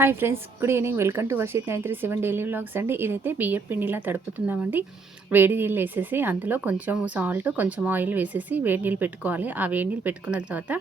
Hi friends good evening. Welcome to Varshith nine three seven daily vlogs అండి. ఇదైతే బియ్యం పిండిలా తడుపుతున్నామండి. వేడి నీళ్ళు వేసేసి అందులో కొంచెం సాల్ట్ కొంచెం ఆయిల్ వేసేసి వేడి నీళ్ళు పెట్టుకోవాలి. ఆ వేడి నీళ్ళు పెట్టుకున్న తర్వాత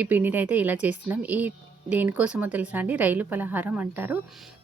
ఈ పిండిని అయితే ఇలా చేస్తున్నాం. ఈ దేనికోసమో తెలుసా అండి? రైలు పలహారం అంటారు.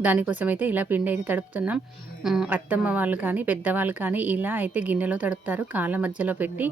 దానికోసం అయితే ఇలా పిండి అయితే తడుపుతున్నాం. అత్తమ్మ వాళ్ళు కానీ పెద్దవాళ్ళు కానీ ఇలా అయితే గిన్నెలో తడుపుతారు. కాళ్ళ మధ్యలో పెట్టి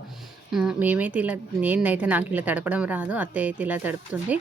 మేమైతే ఇలా నేనైతే నాకు ఇలా తడపడం రాదు. అత్తయ్య అయితే ఇలా తడుపుతుంది.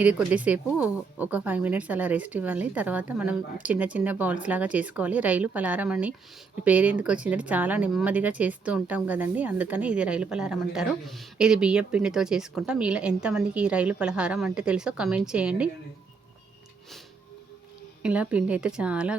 ఇది కొద్దిసేపు ఒక ఫైవ్ మినిట్స్ అలా రెస్ట్ ఇవ్వాలి. తర్వాత మనం చిన్న చిన్న బౌల్స్ లాగా చేసుకోవాలి. రైలు పలారం అని పేరు ఎందుకు వచ్చిందంటే చాలా నెమ్మదిగా చేస్తూ ఉంటాం కదండి. అందుకని ఇది రైలు పలారం అంటారు. ఇది బియ్యం పిండితో చేసుకుంటాం. మీలో ఎంతమందికి ఈ రైలు పలహారం అంటే తెలుసో కమెంట్ చేయండి. ఇలా పిండి అయితే చాలా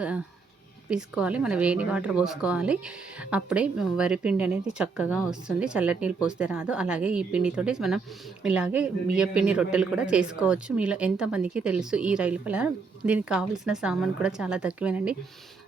తీసుకోవాలి మన వేడి వాటర్ పోసుకోవాలి. అప్పుడే వరి పిండి అనేది చక్కగా వస్తుంది. చల్లటి నీళ్ళు పోస్తే రాదు. అలాగే ఈ పిండితోటి మనం ఇలాగే బియ్య పిండి రొట్టెలు కూడా చేసుకోవచ్చు. మీలో ఎంతమందికి తెలుసు ఈ రైలు పల? దీనికి కావాల్సిన సామాన్ కూడా చాలా తక్కువేనండి.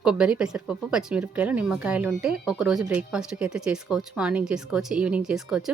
కొబ్బరి పెసరపప్పు పచ్చిమిరపకాయలు నిమ్మకాయలు ఉంటే ఒకరోజు బ్రేక్ఫాస్ట్కి అయితే చేసుకోవచ్చు. మార్నింగ్ చేసుకోవచ్చు ఈవినింగ్ చేసుకోవచ్చు.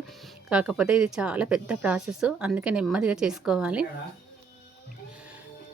కాకపోతే ఇది చాలా పెద్ద ప్రాసెస్ అందుకే నెమ్మదిగా చేసుకోవాలి.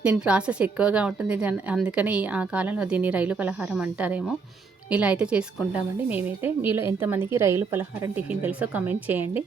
దీని ప్రాసెస్ ఎక్కువగా ఉంటుంది. అందుకని ఆ కాలంలో దీన్ని రైలు పలహారం అంటారేమో. ఇలా అయితే చేసుకుంటామండి మేమైతే. మీలో ఎంతమందికి రైలు పలహారం టిఫిన్ తెలుసో కమెంట్ చేయండి.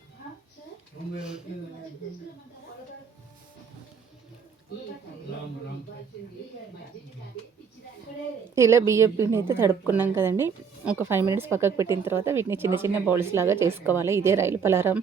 ఇలా బియ్యం పిండి అయితే తడుపుకున్నాం కదండి. ఒక ఫైవ్ మినిట్స్ పక్కకు పెట్టిన తర్వాత వీటిని చిన్న చిన్న బౌల్స్ లాగా చేసుకోవాలి. ఇదే రైలు పలహారం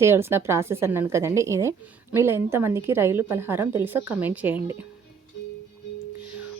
చేయాల్సిన ప్రాసెస్ అన్నాను కదండి. ఇదే. మీలో ఎంతమందికి రైలు పలహారం తెలుసో కమెంట్ చేయండి.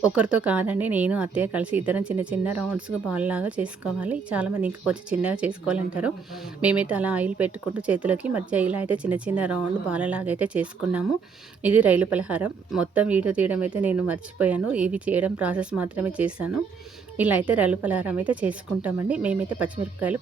ఒకరితో కాదండి. నేను అత్తయ్య కలిసి ఇద్దరం చిన్న చిన్న రౌండ్స్గా బాల్ లాగా చేసుకోవాలి. చాలామంది ఇంకా కొంచెం చిన్నగా చేసుకోవాలంటారు. మేమైతే అలా ఆయిల్ పెట్టుకుంటూ చేతులకి మధ్య ఇలా అయితే చిన్న చిన్న రౌండ్ బాలలాగా అయితే చేసుకున్నాము. ఇది రైలు పలహారం. మొత్తం వీడియో తీయడం అయితే నేను మర్చిపోయాను. ఇవి చేయడం ప్రాసెస్ మాత్రమే చేశాను. ఇలా అయితే రైలు పలహారం అయితే చేసుకుంటామండి. మేమైతే పచ్చిమిరపకాయలు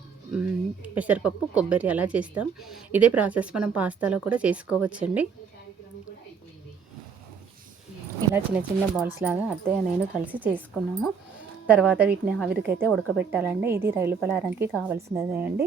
పెసరపప్పు కొబ్బరి అలా చేస్తాం. ఇదే ప్రాసెస్ మనం పాస్తాలో కూడా చేసుకోవచ్చండి. ఇలా చిన్న చిన్న బాల్స్ లాగా అత్తయ్య నేను కలిసి చేసుకున్నాము. తర్వాత వీటిని ఆవిరికైతే ఉడకబెట్టాలండి. ఇది రైలు పలారానికి కావాల్సినదే అండి.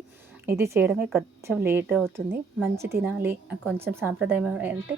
ఇది చేయడమే కొంచెం లేట్ అవుతుంది. మంచి తినాలి. కొంచెం సాంప్రదాయం అంటే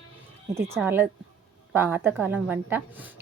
ఇది చాలా పాతకాలం వంట.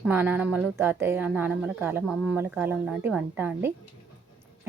మా నానమ్మలు తాతయ్య నానమ్మల కాలం అమ్మమ్మల కాలం లాంటి వంట అండి.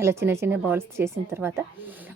ఇలా చిన్న చిన్న బౌల్స్ చేసిన తర్వాత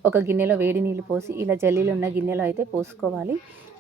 ఒక గిన్నెలో వేడి నీళ్ళు పోసి ఇలా జల్లీలు ఉన్న గిన్నెలో అయితే పోసుకోవాలి.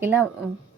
ఇలా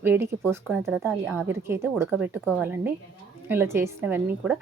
వేడికి పోసుకున్న తర్వాత అవి ఆవిరికి అయితే ఉడకబెట్టుకోవాలండి. ఇలా చేసినవన్నీ కూడా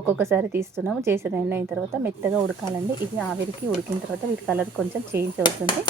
ఒక్కొక్కసారి తీస్తున్నాము. చేసేదన్నీ అయిన తర్వాత మెత్తగా ఉడకాలండి. ఇది ఆవిరికి ఉడికిన తర్వాత వీటి కలర్ కొంచెం చేంజ్ అవుతుంది.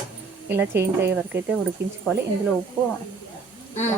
ఇలా చేంజ్ అయ్యే వరకు అయితే ఉడికించుకోవాలి. ఇందులో ఉప్పు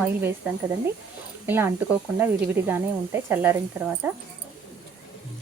ఆయిల్ వేస్తాం కదండి. ఇలా అంటుకోకుండా విడివిడిగానే ఉంటాయి చల్లారిన తర్వాత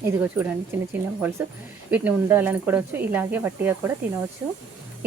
ఇదిగో చూడండి చిన్న చిన్న బౌల్స్. వీటిని ఉండాలనుకోవచ్చు ఇలాగే వట్టిగా కూడా తినవచ్చు.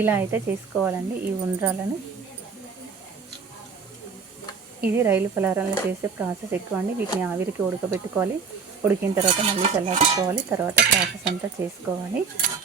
ఇలా అయితే చేసుకోవాలండి ఈ ఉండ్రాలను ఇది రైలు పలారాలను చేసే ప్రాసెస్ ఎక్కువ అండి. వీటిని ఆవిరికి ఉడకబెట్టుకోవాలి. ఉడికిన తర్వాత మళ్ళీ చల్లార్చుకోవాలి. తర్వాత ప్రాసెస్ అంతా చేసుకోవాలి.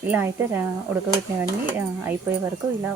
ఇలా అయితే ఉడకబెట్టినవన్నీ అయిపోయే వరకు ఇలా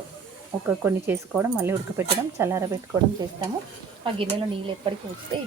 ఒక కొన్ని చేసుకోవడం మళ్ళీ ఉడకబెట్టడం చల్లారబెట్టుకోవడం చేస్తాము. ఆ గిన్నెలో నీళ్ళు ఎప్పటికీ వస్తే ఈ?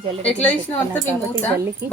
జల్లికి?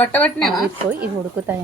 ఆవిరిపోయి ఇవి ఉడుకుతాయి?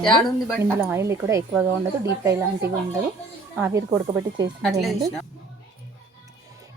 ఇందులో ఆయిల్ కూడా ఎక్కువగా ఉండదు డీప్ ఫ్రై లాంటివి ఉండదు. ఆవిరికి ఉడకబెట్టి చేసినదండి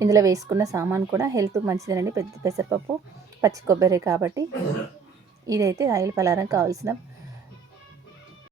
ఇందులో వేసుకున్న సామాన్ కూడా హెల్త్ మంచిదేనండి. పెద్ద పెసరపప్పు పచ్చి కొబ్బరి కాబట్టి ఇదైతే ఆయిల్ పలారం కావాల్సిన